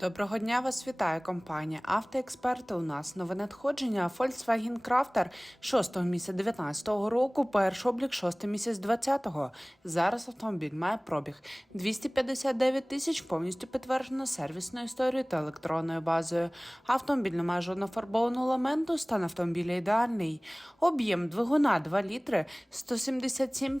Доброго дня вас вітає компанія Автоексперти. У нас нове надходження Volkswagen Crafter 6 місяця 19 року, перший облік 6 місяць 20-го. Зараз автомобіль має пробіг 259 тисяч, повністю підтверджено сервісною історією та електронною базою. Автомобіль не має жодного фарбованого елементу, стан автомобіля ідеальний. Об'єм двигуна 2 літри, 177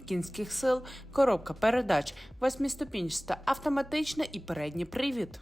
кінських сил, коробка передач, восьмиступінчаста, автоматична і передній привід.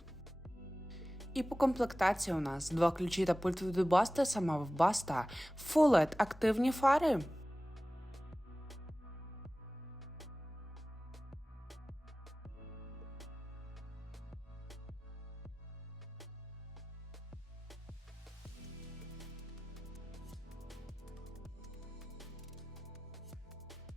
І по комплектації у нас два ключі та пульт від Баста, сама в Баста, LED активні фари.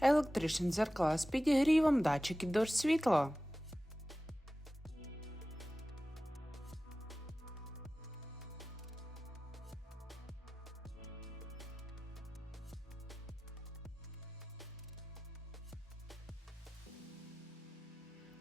Електричні дзеркала з підігрівом, датчики дощ світла.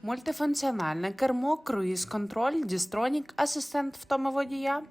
Мультифункціональне кермо, круїз контроль, дістронік, асистент втомоводія.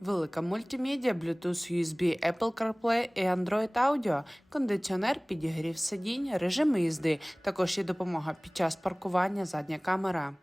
Велика мультимедіа, Bluetooth, USB, Apple CarPlay і Android Audio, кондиціонер, підігрів сидінь, режими їзди. Також є допомога під час паркування, задня камера.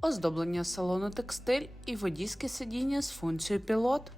Оздоблення салону текстиль і водійське сидіння з функцією пілот.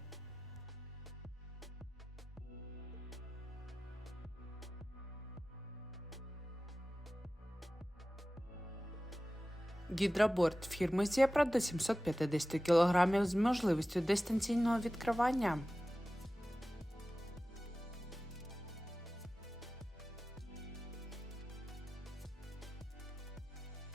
Гідроборд фірми Зєпра до 750 кг з можливістю дистанційного відкривання.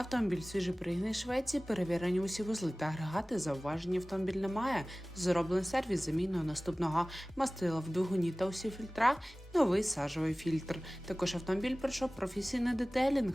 Автомобіль свіжий пригнаний Швеції, перевірені усі вузли та агрегати, зауваження автомобіль немає. Зроблений сервіс заміною наступного мастила в двигуні та усі фільтра, новий сажовий фільтр. Також автомобіль пройшов професійний детелінг.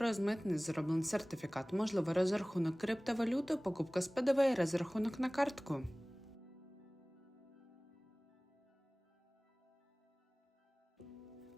Розмитний зроблений сертифікат, можливо, розрахунок криптовалюти, покупка з ПДВ і розрахунок на картку.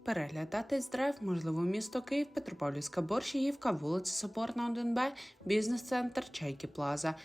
Переглядати тест-драйв, можливо, місто Київ, Петропавлівська Борщагівка, вулиця Соборна 1Б, бізнес-центр Чайки Плаза.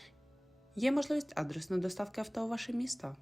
Є можливість адресної доставки авто у ваше місто.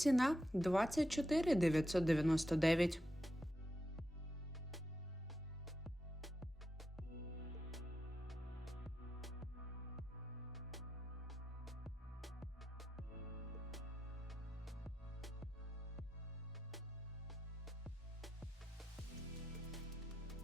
Ціна 24 999.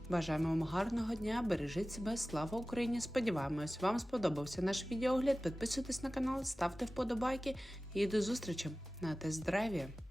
Бажаємо вам гарного дня, бережіть себе, слава Україні! Сподіваємось, вам сподобався наш відеогляд. Підписуйтесь на канал, ставте вподобайки і до зустрічі на тест-драйві!